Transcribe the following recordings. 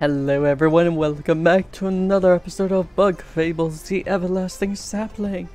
Hello everyone and welcome back to another episode of Bug Fables, the Everlasting Sapling.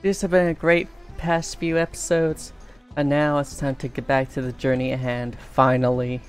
These have been a great past few episodes, and now it's time to get back to the journey at hand, finally.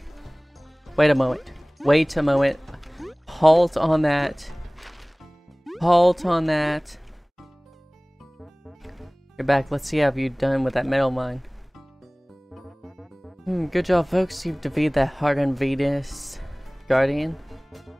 Wait a moment. Wait a moment. Halt on that. Halt on that. You're back. Let's see how you've done with that metal mine. Hmm, good job folks. You've defeated that hardened Venus Guardian.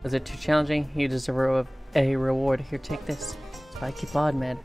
Was it too challenging? You deserve a reward. Here, take this. Spiky Bodman.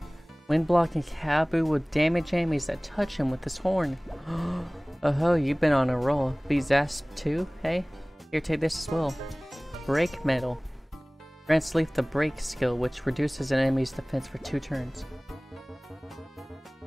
Wind blocking Kabbu will damage enemies that touch him with his horn. oh uh-huh, ho, you've been on a roll. Be Zasp too, hey? Here, take this as well. Break Medal. Grants Leif the Break skill, which reduces an enemy's defense for two turns.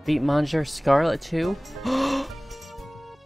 Beat Monsieur Scarlet too?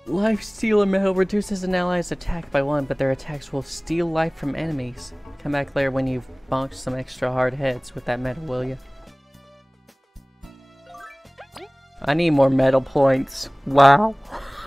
Life Stealer Medal reduces an ally's attack by one, but their attacks will steal life from enemies. Come back later when you've bonked some extra hard heads with that medal, will you? I need more medal points. Wow.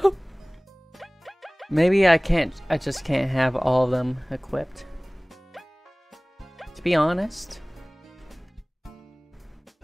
Maybe I can't, I just can't have all of them equipped. To be honest.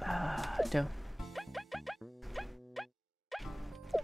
Uh, don't.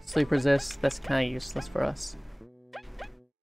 Sleep resist, that's kind of useless for us.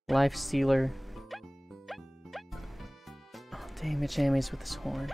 Life stealer. Oh, damage enemies with this horn.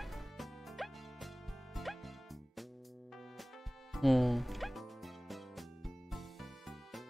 Hmm.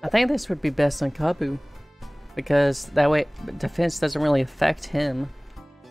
I think this would be best on Kabbu. Because that way defense doesn't really affect him.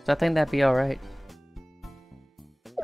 So I think that'd be alright.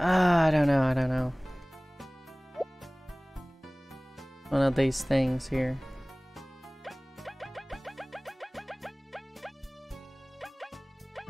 Ah, I don't know, I don't know. One of these things here.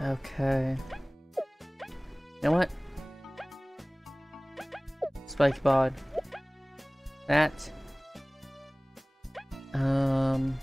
Okay. You know what? Spike. That. Um.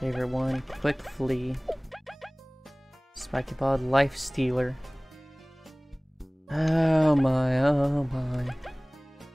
Favorite one. Quick flee. Spiky bod. Life stealer. Oh my, oh my.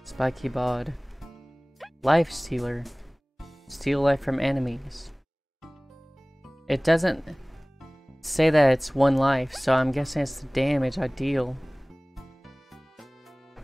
Spiky bod. Life Stealer. Steal life from enemies. It doesn't say that it's one life, so I'm guessing it's the damage I deal.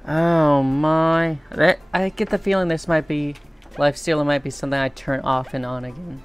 Oh my. That, I get the feeling this might be... Life Stealer might be something I turn off and on again.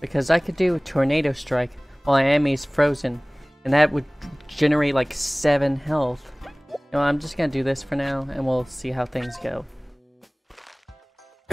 Because I could do a Tornado Strike while an enemy is frozen. And that would generate like 7 health. You know, I'm just gonna do this for now, and we'll see how things go.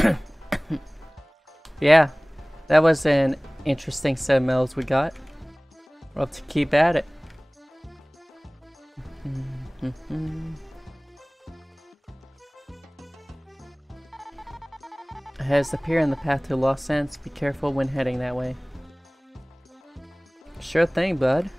yeah, that was an interesting set of medals we got. We'll have to keep at it. It Has appear in the path to Lost Sands. Be careful when heading that way. Sure thing, bud.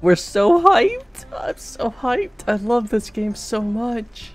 We're so hyped! I'm so hyped! I love this game so much!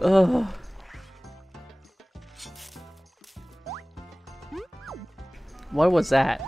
Ugh. What was that?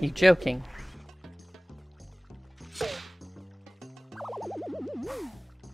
You joking?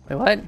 Wait, what?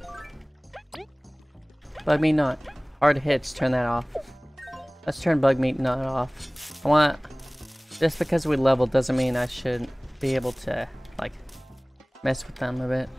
Bug me not. Hard hits, turn that off. Let's turn bug meat not off. I want... Just because we level doesn't mean I should be able to, mess with them a bit.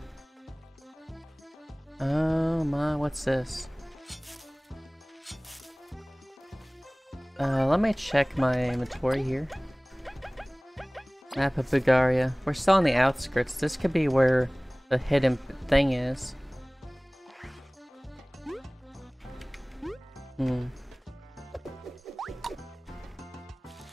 Oh my, what's this? Uh, let me check my inventory here. Map of Bugaria. We're still on the outskirts. This could be where the hidden thing is. Hmm.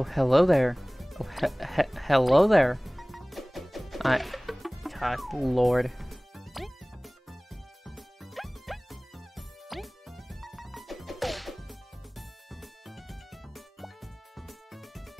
Oh, hello there. Oh, he he hello there. I... God, lord.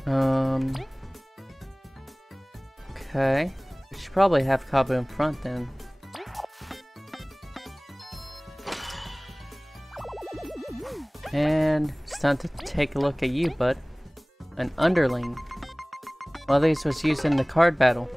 Um... Okay. We should probably have Kabbu in front then. And it's time to take a look at you, bud. An underling. Of these was used in the card battle.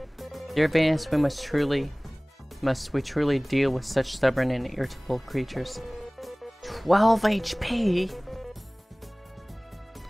Dear Venus, we must truly must we truly deal with such stubborn and irritable creatures? 12 HP?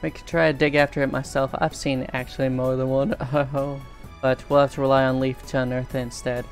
I could try to dig after it myself. I've seen actually more than one. Oh, but we'll have to rely on Leif to unearth it instead.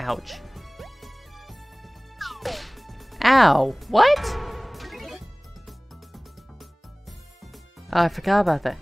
Ouch. Ow! What? Oh, I forgot about that.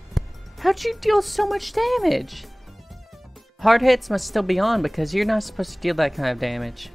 How'd you deal so much damage? Hard hits must still be on because you're not supposed to deal that kind of damage.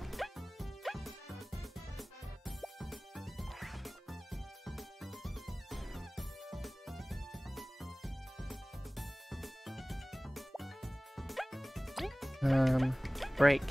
Um, break.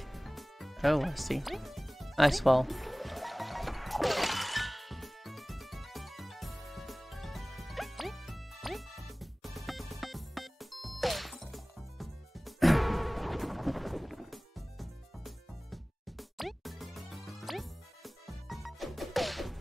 Oh, I see. Ice wall.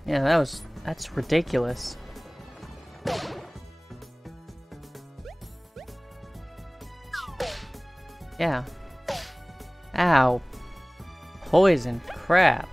Yeah, that was... that's ridiculous. Yeah. Ow. Poison. Crap.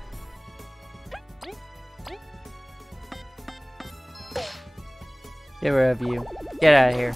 Get rid of you. Get out of here.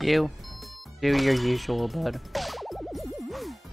You. Do your usual, bud.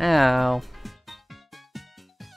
Ow.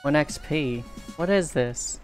1 XP. What is this?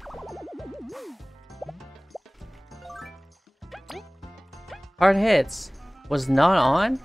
Hard hits. Was not on?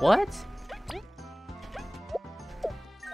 What?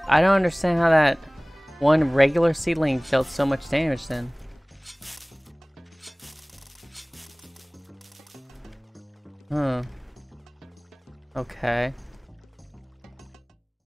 I don't understand how that one regular seedling dealt so much damage then. Huh. Okay.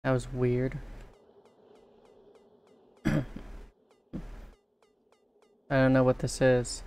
That was weird. I don't know what this is.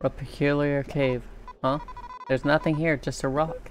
A peculiar cave. Huh? There's nothing here, just a rock.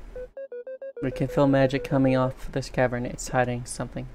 We can feel magic coming off this cavern. It's hiding something.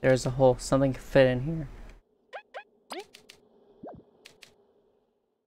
There's a hole. Something could fit in here.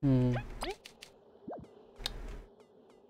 Hmm.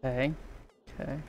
Okay. Okay.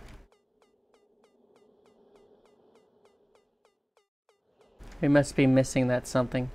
We must be missing that something.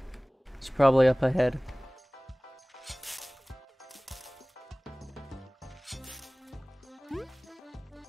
It's probably up ahead.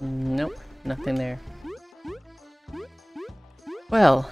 Nope, nothing there. Well.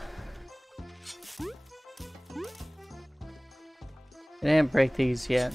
I didn't break these yet.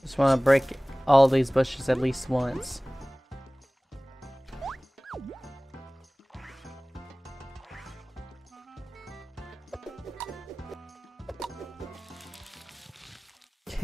Just want to break all these bushes at least once.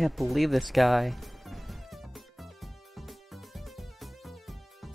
Can't believe this guy.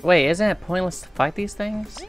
Wait, isn't it pointless to fight these things?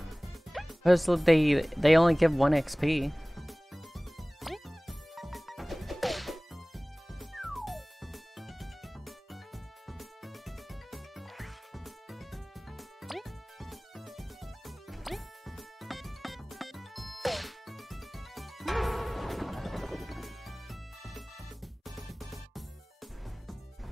Because they, they only give 1 XP.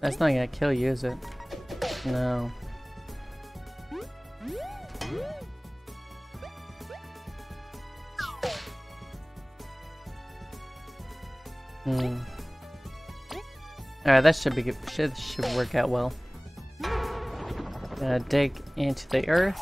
That's not gonna kill you, is it? No. Hmm. Alright, that should be good. Should should work out well. Gonna dig into the earth.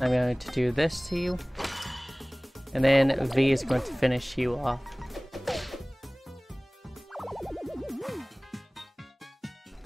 I'm going to do this to you. And then Vi is going to finish you off.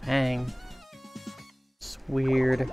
Dang. It's weird.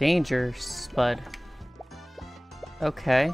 Danger, Spud. Okay.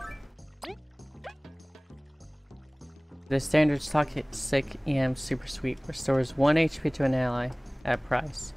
The standard toxic EM super sweet restores 1 HP to an ally at price.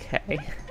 Okay.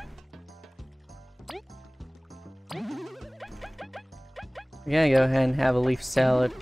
We're gonna go ahead and have a leaf salad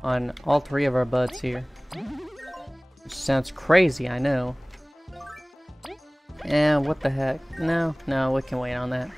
on all three of our buds here. Which sounds crazy, I know. Yeah, what the heck? No, no, we can wait on that.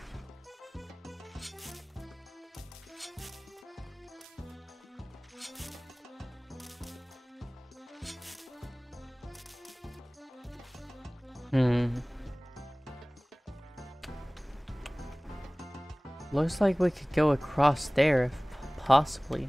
Looks like we could go across there, if possibly.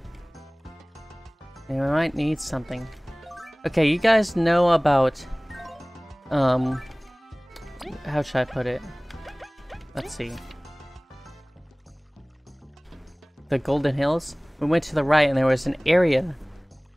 And we might need something. Okay, you guys know about, um, how should I put it? Let's see. The Golden Hills? We went to the right and there was an area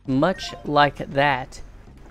much like that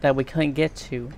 that we couldn't get to.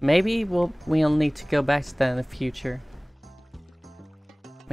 Maybe we'll, we'll need to go back to that in the future.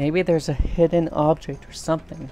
Maybe there's a hidden object or something.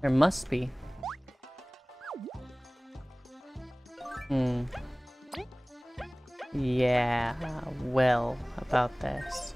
There must be. Hmm. Yeah, well, about this.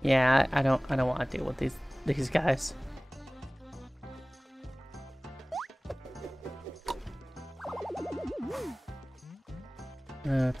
Yeah, I, don't I don't want to deal with these these guys.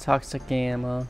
Toxic ammo.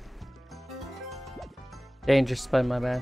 Dangerous spud, my bad.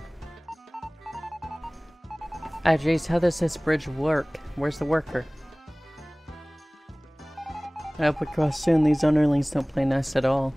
Ah, Jace, how does this bridge work? Where's the worker? I hope we cross soon. These underlings don't play nice at all.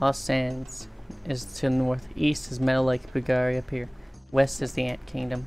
Lost Sands is to the northeast is Meadow Lake Bugari up here. West is the Ant Kingdom.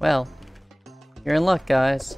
Well, you're in luck, guys.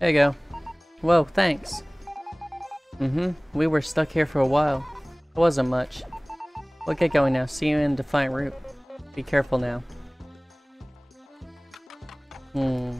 There you go. Whoa, thanks. Mm-hmm. We were stuck here for a while. It wasn't much. We'll get going now. See you in Defiant Root. Be careful now. Hmm.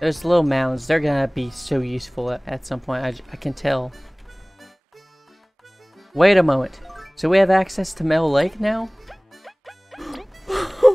Those little mounds, they're gonna be so useful at, at some point. I, I can tell. Wait a moment. So we have access to Metal Lake now?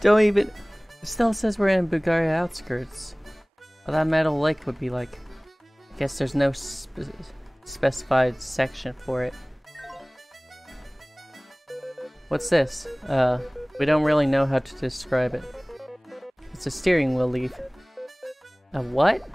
Don't even... It still says we're in Bugaria outskirts. That metal Lake would be like... I guess there's no spe specified section for it. What's this? Uh, we don't really know how to describe it. It's a steering wheel leaf. A what?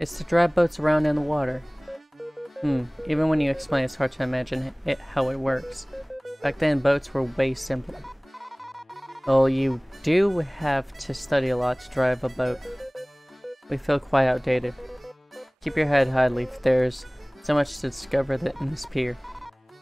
It's to drive boats around in the water. Hmm, even when you explain it's hard to imagine it, how it works. Back then, boats were way simpler. Oh, you do have to study a lot to drive a boat. We feel quite outdated. Keep your head high, Leif. There's so much to discover that in this pier.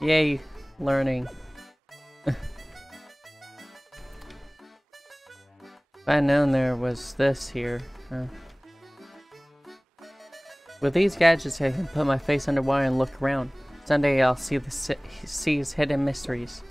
Yay, learning. if I'd known there was this here. Huh. With these gadgets, I can put my face underwater and look around. Someday I'll see the sea's hidden mysteries.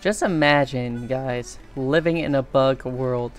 Just imagine, guys, living in a bug world.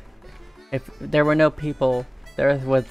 If there were no people, the Earth was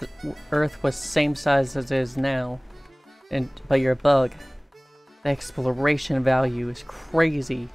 Earth was same size as it is now, and but you're a bug. The exploration value is crazy.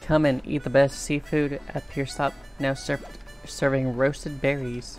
Come and eat the best seafood at Pier Stop. Now serving roasted berries.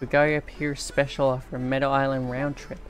Bugaria Pier special offer Metal Island round trip.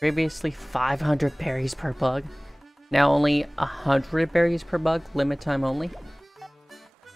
Previously 500 berries per bug. Now only a hundred berries per bug, limit time only.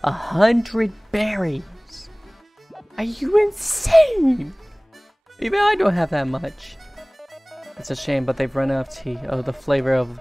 A hundred berries! Are you insane? Even I don't have that much. It's a shame, but they've run out of tea. Oh, the flavor of...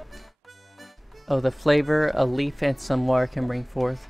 Oh, the flavor a leaf and some water can bring forth.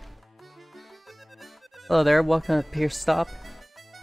Hello there, welcome to Pier Stop.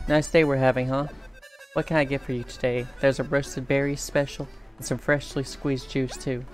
Nice day we're having, huh? What can I get for you today? There's a roasted berry special and some freshly squeezed juice too.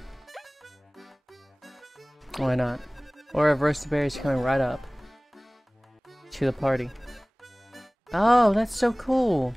Why not? Or if roasted berries coming right up to the party. Oh, that's so cool!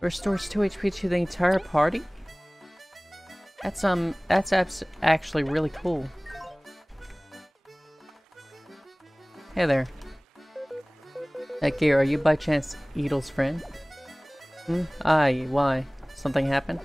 Restores 2 HP to the entire party? That's, um, that's actually really cool. Hey there. Hey, Gear, are you by chance Edel's friend? Hmm? Aye, why? Something happened?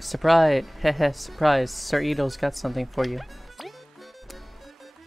Surprise! Heh surprise! Sir Edo's got something for you.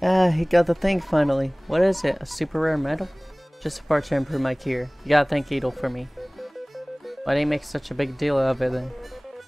Ah, he got the thing finally. What is it? A super rare medal? Just a part to improve my gear. You gotta thank Edel for me. Why did he make such a big deal of it then?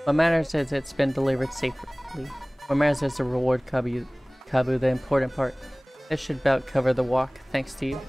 What matters is it's been delivered safely. What matters is the reward Kabu, Kabbu the important part. This should about cover the walk, thanks to you.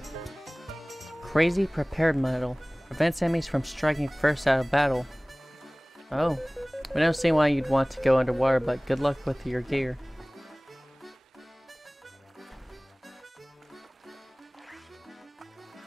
Crazy prepared Medal. Prevents enemies from striking first out of battle. Oh. We don't see why you'd want to go underwater, but good luck with your gear.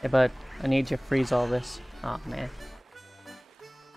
Hey bud, I need you to freeze all this. oh, man.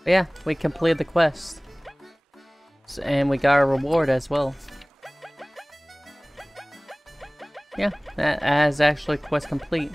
But yeah, we completed the quest. So, and we got a reward as well. Yeah, that is actually quest complete.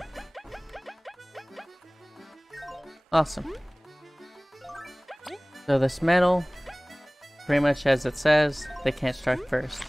Awesome. So this medal, pretty much as it says, they can't strike first.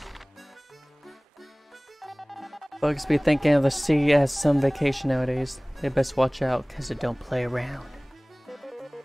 Folks be thinking of the sea as some vacation nowadays. They best watch out, cause it don't play around.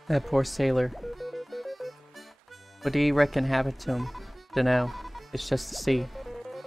That poor sailor. What do you reckon happened to him? Dunno. It's just the sea.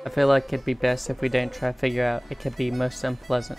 I feel like it'd be best if we didn't try to figure out. It could be most unpleasant.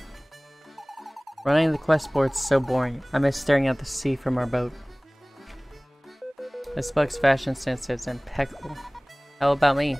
Running the quest board's so boring. I miss staring at the sea from our boat. This book's fashion sense is impeccable. How about me?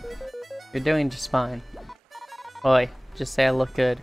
You're doing just fine. Boy, just say I look good.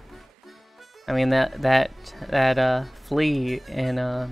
I mean that that that uh flea in uh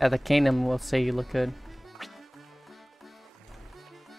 at the kingdom will say you look good.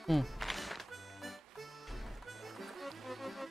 Hmm.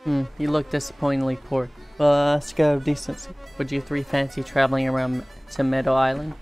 Hmm, you look disappointingly poor. Let's go decency. Would you three fancy traveling around to Metal Island?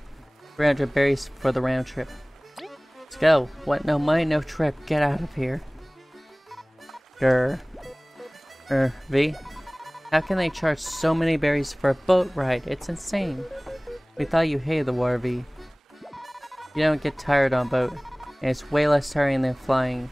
300 berries for the round trip. Let's go. What no money, no trip. Get out of here. Grr. Er, Vi? How can they charge so many berries for a boat ride? It's insane. We thought you hated the water, Vi. You don't get tired on boat, and it's way less tiring than flying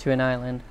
to an island.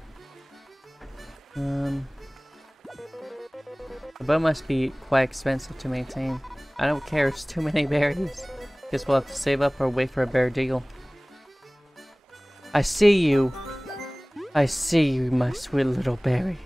Um, the boat must be quite expensive to maintain. I don't care, it's too many berries. Guess we'll have to save up or wait for a better deal. I see you. I see you, my sweet little berry.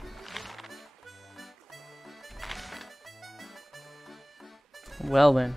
Well then.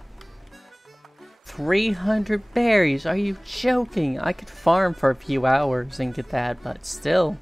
300 berries? Are you joking? I could farm for a few hours and get that, but still.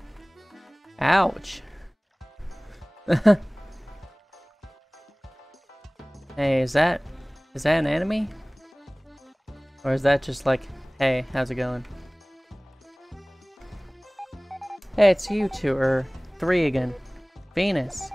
Ouch. hey, is that... Is that an enemy? Or is that just like, hey, how's it going? Hey, it's you two, or three again. Venus.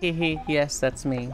Hehe, yes, that's me.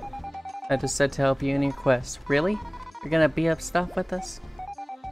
I just said to help you in your quest. Really? You're gonna be up stuff with us?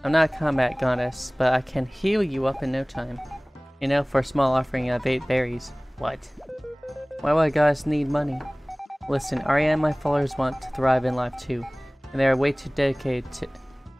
I'm not a combat goddess, but I can heal you up in no time. You know, for a small offering of 8 berries. What? Why would goddess need money? Listen, Aria and my followers want to thrive in life too, and they are way too dedicated to,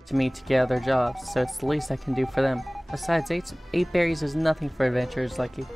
to me to get other jobs, so it's the least I can do for them. Besides, eight, eight berries is nothing for adventurers like you.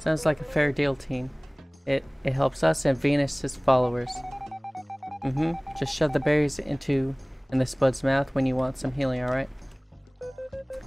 Sounds like a fair deal, team. It, it helps us and Venus's followers. Mm-hmm. Just shove the berries into in the spud's mouth when you want some healing, alright?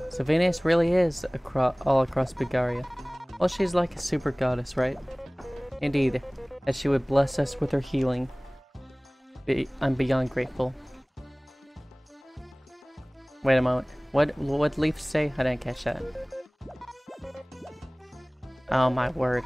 So Venus really is acro all across Bugaria. Well, she's like a super goddess, right? Indeed, that she would bless us with her healing. Be I'm beyond grateful. Wait a moment. What what Leif say? I didn't catch that. Oh my word.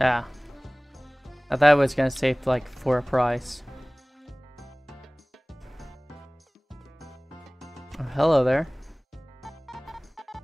Ah. I thought I was gonna say like for a price. Oh, hello there.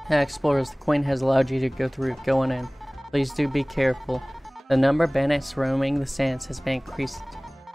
Hey explorers, the Queen has allowed you to go through going in. Please do be careful. The number of bandits roaming the sands has been increased,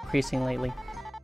increasing lately.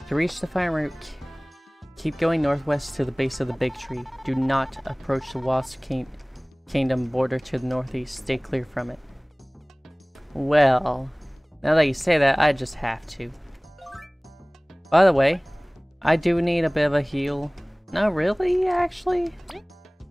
To reach the fire route, keep going northwest to the base of the big tree. Do not approach the Wasp King Kingdom border to the northeast. Stay clear from it. Well, now that you say that, I just have to. By the way, I do need a bit of a heal. Not really, actually.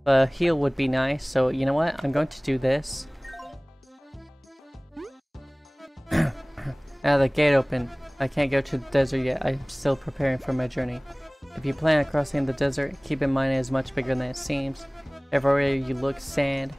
A heal would be nice, so you know what? I'm going to do this. now the gate open. I can't go to the desert yet. I'm still preparing for my journey. If you plan on crossing the desert, keep in mind it is much bigger than it seems. Everywhere you look, sand.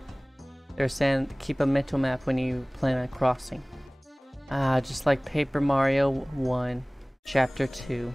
There's sand. keep a mental map when you plan on crossing. Ah, just like Paper Mario 1, Chapter 2.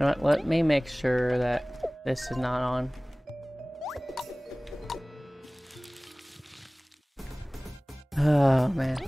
Let, let me make sure that this is not on. Oh, man.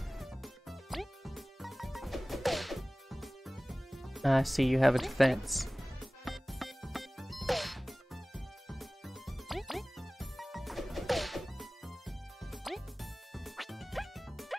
I see you have a defense.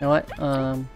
You know what? Um,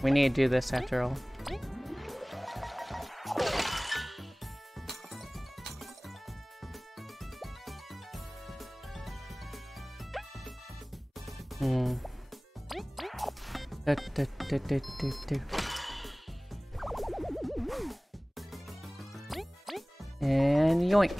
we need to do this after all. Da, da, da, da. And yoink.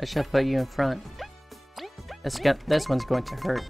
I should put you in front. This, got, this one's going to hurt.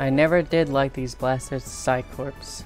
I never did like these blasted Psicorps.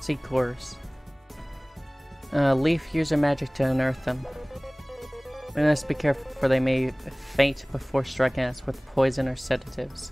Seacorps. Uh, Leif use her magic to unearth them. We must be careful for they may faint before striking us with poison or sedatives.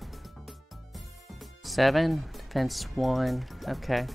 Seven, defense one, okay.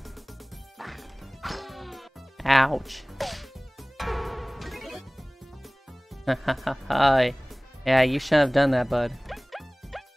Ouch. Hi. yeah, you shouldn't have done that, bud.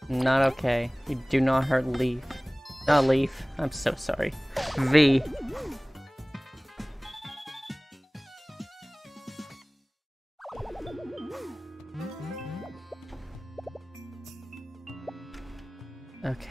Not okay. You do not hurt Leif. Not Leif. I'm so sorry. Vi.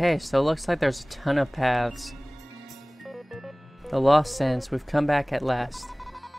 Okay, so it looks like there's a ton of paths. The Lost Sands, we've come back at last.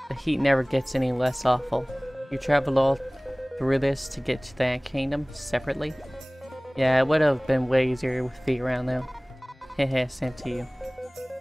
The heat never gets any less awful. You traveled all through this to get to the Ant Kingdom separately? Yeah, it would have been way easier with feet around though. Hehe, same to you.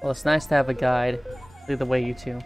Well, it's nice to have a guide. Lead the way, you two.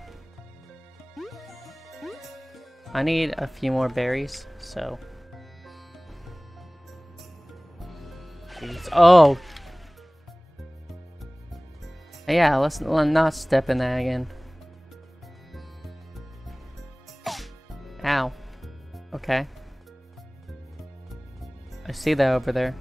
I need a few more berries, so... Jeez. Oh! Yeah, let's not step in that again. Ow. Okay. I see that over there.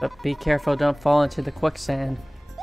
But be careful, don't fall into the quicksand.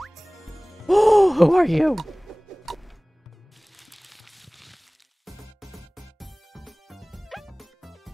Who are you?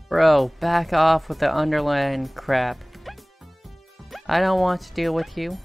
Bro, back off with the underland crap. I don't want to deal with you.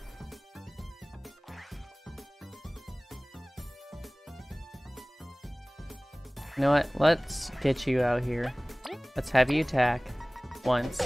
You know what? Let's get you out here. Let's have you attack once.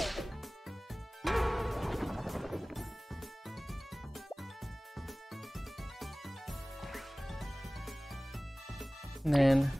And then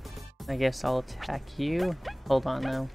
I guess I'll attack you. Hold on though.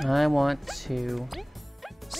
I want to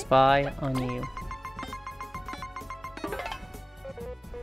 spy on you.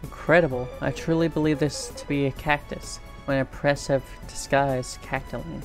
Incredible. I truly believe this to be a cactus. An impressive disguise Cactiling.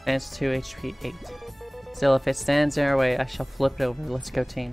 Advance 2 HP 8. Still, if it stands in our way, I shall flip it over. Let's go, team.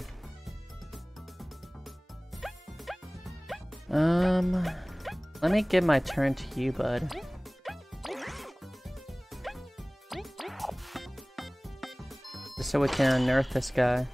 Um, let me give my turn to you, bud. Just so we can unearth this guy.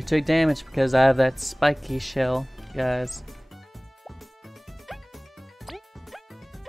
You took damage because I have that spiky shell, guys.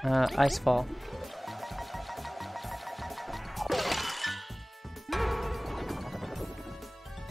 Uh, ice fall.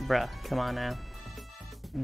Bruh, come on now.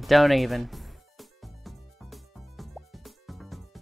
Don't even.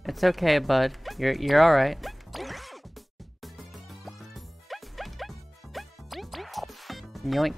It's okay, bud. You're you're alright. Yoink.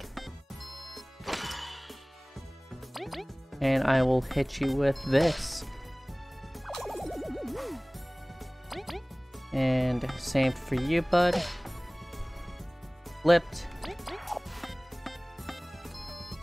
And I will hit you with this. And same for you, bud. Flipped.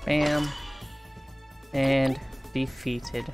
Bam. And defeated.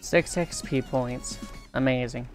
6 XP points. Amazing.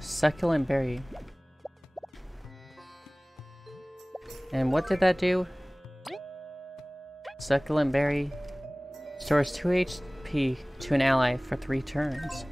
Succulent berry. And what did that do? Succulent berry stores 2 HP to an ally for 3 turns.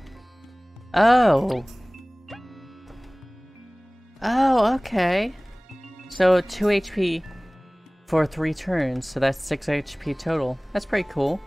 Oh! Oh, okay. So 2 HP for 3 turns, so that's 6 HP total. That's pretty cool.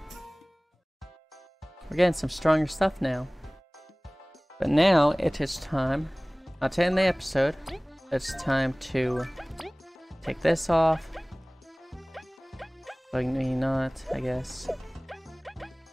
We're getting some stronger stuff now. But now it is time, not to end the episode, it's time to take this off. Me not, I guess.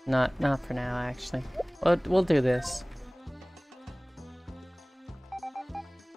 Not, not for now, actually. We'll, we'll do this.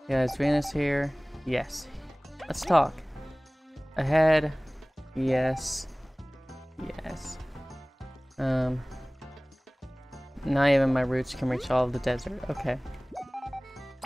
Yeah, is Venus here? Yes. Let's talk. Ahead. Yes. Yes. Um. Not even my roots can reach all of the desert. Okay.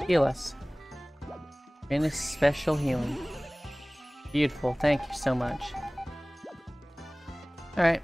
Heal us. Venus special healing. Beautiful. Thank you so much. Alright.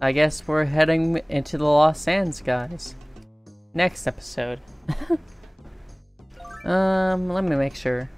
I guess we're heading into the Lost Sands, guys. Next episode. um, let me make sure.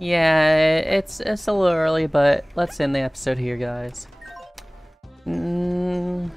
Yeah, it's it's a little early, but let's end the episode here, guys. Mm,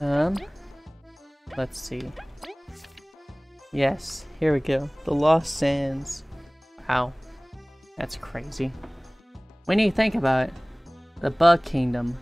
um, let's see. Yes, here we go. The Lost Sands. Wow, that's crazy. When you think about it, the Bug Kingdom.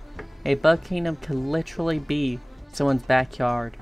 A Bug Kingdom could literally be someone's backyard.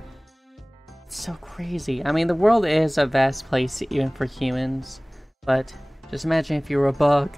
It's so crazy. I mean, the world is a vast place even for humans, but just imagine if you were a bug.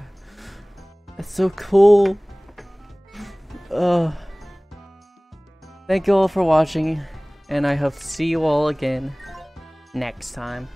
It's so cool. Ugh. Thank you all for watching, and I hope to see you all again next time.